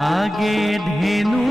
আগে ধেনু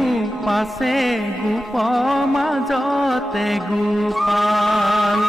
পাছে গোপ মাজতে গোপাল।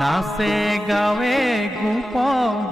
নাচে গাঁৱে গোপ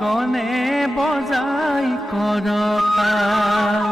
গণে বজাই কৰতাল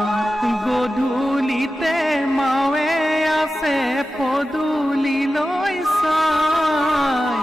গধূলিতে মাৱে আছে পদূলি লৈ চাই।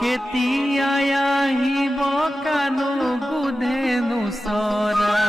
কেতিয়াই আহিব কানো বুধেনো চৰাই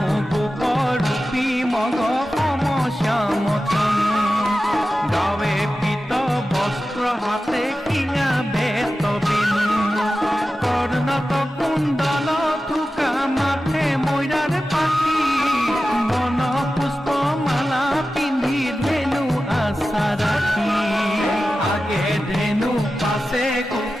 fazer com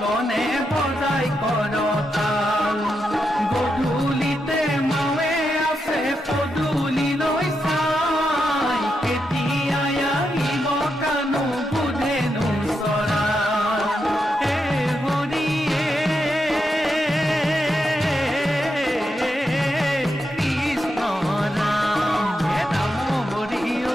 গগনে বজাই করতা।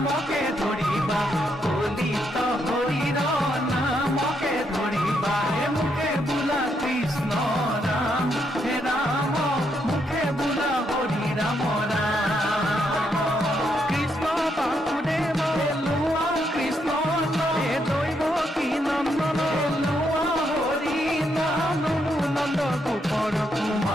मौके थोड़ी बा